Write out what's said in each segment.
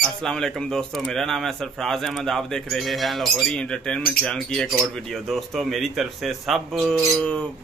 वालेकुम दोस्तों, मेरा नाम है सरफराज अहमद। आप देख रहे हैं लाहौरी इंटरटेनमेंट चैनल की एक और वीडियो दोस्तों, मेरी तरफ़ से सब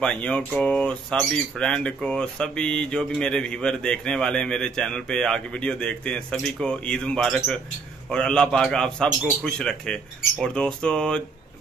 भाइयों को, सभी फ्रेंड को, सभी जो भी मेरे व्यूवर देखने वाले हैं मेरे चैनल पे आके वीडियो देखते हैं, सभी को ईद मुबारक और अल्लाह पाक आप सबको खुश रखे। और दोस्तों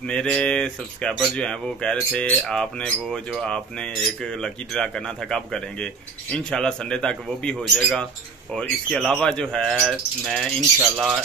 मेरे सब्सक्राइबर जो हैं, वो कह रहे थे, आपने वो जो आपने एक लकी ड्रा करना था, कब करेंगे? इन संडे तक वो भी हो जाएगा। और इसके अलावा जो है, मैं इन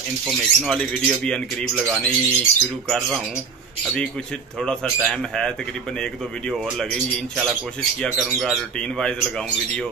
इंफॉर्मेशन वाली वीडियो भी अनकरीब लगानी शुरू कर रहा हूँ। अभी कुछ थोड़ा सा टाइम है, तकरीबन एक दो वीडियो और लगेंगी। इंशाल्लाह कोशिश किया करूँगा रूटीन वाइज लगाऊँ वीडियो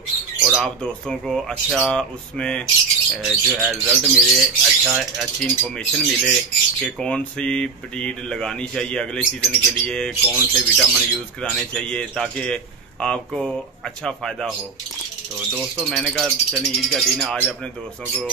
और आप दोस्तों को अच्छा उसमें जो है रिज़ल्ट मिले अच्छा अच्छी इन्फॉर्मेशन मिले कि कौन सी ब्रीड लगानी चाहिए अगले सीज़न के लिए, कौन से विटामिन यूज़ कराने चाहिए ताकि आपको अच्छा फ़ायदा हो। तो दोस्तों, मैंने कहा, चलिए ईद का दिन आज अपने दोस्तों को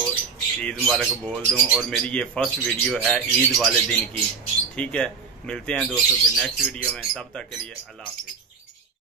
ईद मुबारक बोल दूँ और मेरी ये फ़र्स्ट वीडियो है ईद वाले दिन की। ठीक है, मिलते हैं दोस्तों फिर नेक्स्ट वीडियो में, तब तक के लिए अल्लाह हाफिज़।